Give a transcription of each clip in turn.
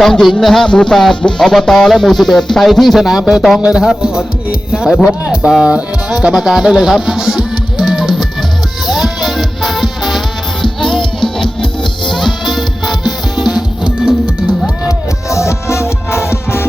ตองหญิงนะฮะหมู่แปดอบตและหมู่สิบเอ็ดไปที่สนามเปตองเลยนะครับ ไปพบกรรมการได้เลยครับ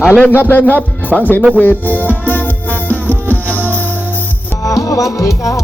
อาเล่นครับเล่นครับ ฟังเสียงนกหวีดวันที่เก้า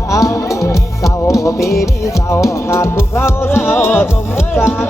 เศร้าปีนี้เศร้าขาดพวกเราเศร้าสมสาร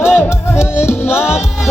คืนรักเป็น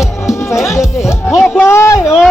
หกร้อยโอ้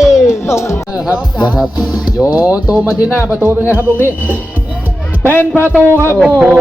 ยตรงครับนะครับ โยนตูมาที่หน้าประตูเป็นไงครับลูกนี้ เป็นประตูครับโอ้โอ้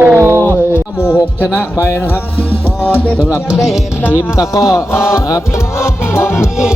โหหมู่หกชนะไปนะครับพอได้สำหรับทีมตะกร้อนะครับของพี่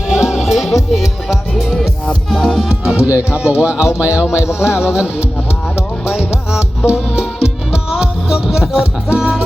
สิคนดีฟังพี่รับฟังอ่าผู้ใหญ่ครับบอกว่าเอาไม่เอาไม่บักล่าว่ากันพาน้องไปทำบุญน้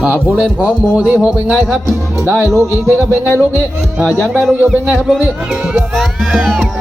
อ่าผู้เล่นของหมู่ที่หกเป็นไงครับ ได้ลูกอีกทีก็เป็นไงลูกนี้อ่ายังได้ลูกอยู่เป็นไงครับลูกนี้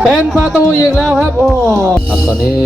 เป็นประตูอีกแล้วครับ โอ้ครับตอนนี้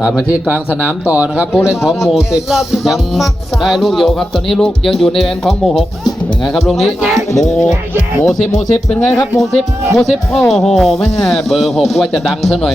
ตามมาที่กลางสนามต่อนะครับ ผู้เล่นของหมู่สิบยังได้ลูกอยู่ครับ ตอนนี้ลูกยังอยู่ในแดนของหมู่หกเป็นไงครับลูกนี้หมู่หมู่สิบหมู่สิบเป็นไงครับหมู่สิบหมู่สิบโอ้โหแม่เบอร์หกว่าจะดังซะหน่อย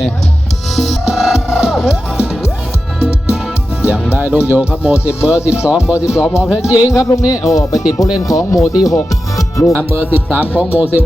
ยังได้ลูกโยครับโมสิบเบอร์สิบสองเบอร์สิบสองมองเพชรยิงครับลูกนี้โอ้ไปติดผู้เล่นของโมที่หกลูกเบอร์สิบสามของโมสิบ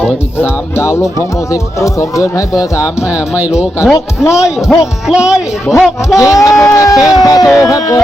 เบอร์สิบสามดาวลงของโมสิบส่งคืนให้เบอร์สามแม่ไม่รู้กันหกร้อยหกร้อยเบอร์หกร้อยยิงครับลูกนี้เป็นประตูครับโอ้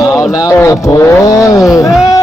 เอาแล้วครับโอ้โอ้โห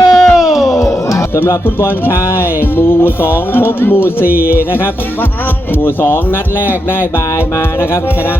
สำหรับฟุตบอลชาย หมู่2พบหมู่4นะครับ หมู่2นัดแรกได้บายมานะครับ ชนะ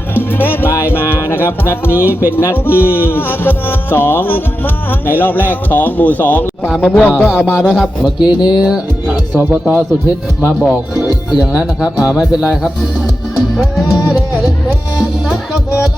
บายมานะครับ นัดนี้เป็นนัดที่2ในรอบแรกของหมู่2ป่ามะม่วงก็เอามานะครับ เมื่อกี้นี้สปตสุทธิตมาบอกอย่างนั้นนะครับอ่าไม่เป็นไรครับ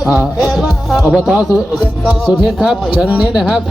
อ่าอบตสุสุเทพครับ เชิญทางนี้นะครับ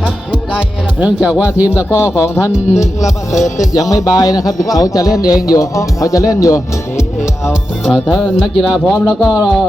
เนื่องจากว่าทีมตะก้อของท่านยังไม่บายนะครับเขาจะเล่นเองอยู่ เขาจะเล่นอยู่อ่าถ้านักกีฬาพร้อมแล้วก็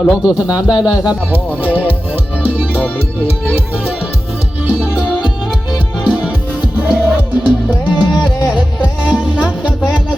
ลงสู่สนามได้เลยครับ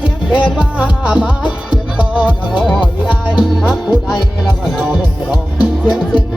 เสียงแคนว่าไม้เสียงต่อดังอ้อยอายฮักผู้ใดแล้วว่าน้อแม่น้องเสียงเสียง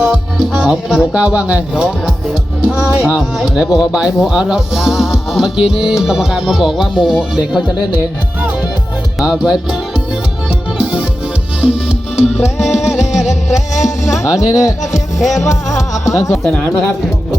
เดินตึงก็เอาหมูก้าวว่าไงน้องรำเดือดอ้ายอ้าวอ้ายไหนบอกว่าบายหมูเอาแล้วเมื่อกี้นี้กรรมการมาบอกว่าหมูเด็กเขาจะเล่นเองอ่าไปแตรแร่แตรนักอันนี้นี่จะเสียงแคนว่าไม้ท่านสสนามนะครับ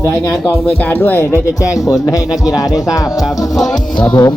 รายงานกองอำนวยการด้วยได้จะแจ้งผลให้นักกีฬาได้ทราบครับ ครับผม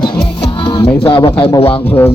ไม่ทราบว่าใครมาวางเพลิง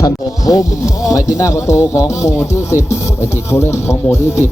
ท่านหกทุ่มไปที่หน้าประตูของหมู่ที่สิบไปติดผู้เล่นของหมู่ที่สิบ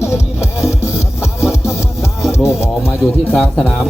ลูกออกมาอยู่ที่กลางสนาม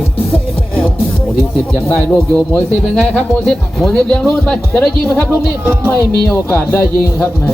หมู่ที่สิบยังได้ลูกอยู่หมู่ที่สิบเป็นไงครับหมู่สิบหมู่สิบเลี้ยงลูกไปจะได้ยิงไหมครับลูกนี้ไม่มีโอกาสได้ยิงครับแม่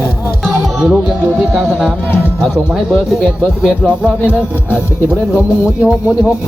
มีลูกยังอยู่ที่กลางสนามอ่าส่งมาให้เบอร์สิบเอ็ดเบอร์สิบเอ็ดหลอกล่อนิดนึงอ่าไปติดผู้เล่นของหมู่ที่หกมู่ที่หก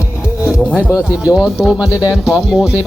ส่งให้เบอร์สิบโยนตูมันในแดนของหมู่สิบ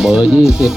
เบอร์ยี่สิบ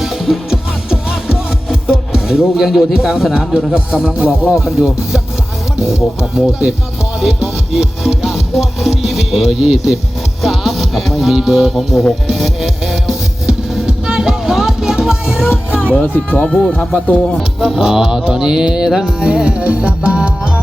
ลูกยังอยู่ที่กลางสนามอยู่นะครับกำลังหลอกล่อกันอยู่โมหกกับโมสิบเบอร์ยี่สิบกับไม่มีเบอร์ของโมหกเบอร์สิบสองผู้ทำประตูอ๋อตอนนี้ท่าน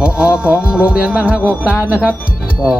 พอของโรงเรียนบ้านฮักกกตาลนะครับ ก็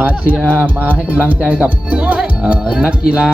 มาเชียร์มาให้กำลังใจกับนักกีฬา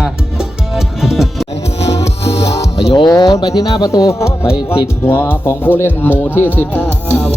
โยนไปที่หน้าประตู ไปติดหัวของผู้เล่นโมที่สิบ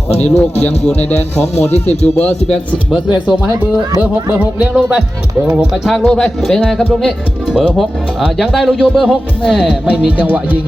ตอนนี้ลูกยังอยู่ในแดนของโมที่สิบอยู่เบอร์สิบเอ็ดเบอร์สิบเอ็ดส่งมาให้เบอร์เบอร์หกเบอร์หกเลี้ยงลูกไป เบอร์หกระชากลูกไป เป็นไงครับลูกนี้ เบอร์หกอ่ายังได้ลูกอยู่เบอร์หกแม่ไม่มีจังหวะยิง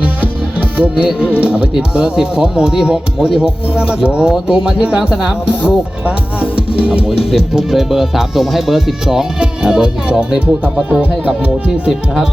ลูกนี้เอาไปติดเบอร์สิบของโมที่หกโมที่หกโยนตูมาที่กลางสนามลูกบ้านอ่าโมที่สิบทุ่มเลยเบอร์สามส่งมาให้เบอร์สิบสองเบอร์สิบสองในผู้ทำประตูให้กับโมที่สิบนะครับ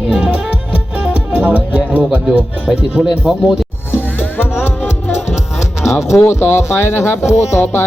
นี่ แย่งลูกกันอยู่ ไปติดผู้เล่นของโมที่เอาคู่ต่อไปนะครับ คู่ต่อไป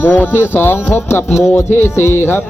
หมู่ที่สองพบกับหมู่ที่สี่ครับ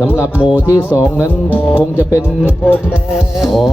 สำหรับหมู่ที่สองนั้นคงจะเป็นอ๋อ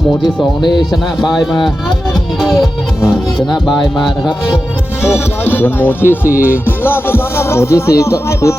หมู่ที่สองนี่ชนะบายมาชนะบายมานะครับ ส่วนหมู่ที่สี่หมู่ที่สี่ก็คือ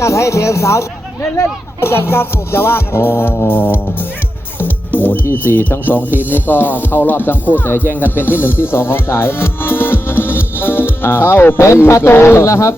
จัดให้เทียนสาว เล่นเล่นจัดการผมจะว่ากันอ๋อมู่ที่ 4 ทั้งสองทีมนี้ก็เข้ารอบทั้งคู่แต่แย่งกันเป็นที่ 1 ที่ 2 ของสายอ่าเข้าไปเป็นอีกประตูแล้วอีกแล้วครับ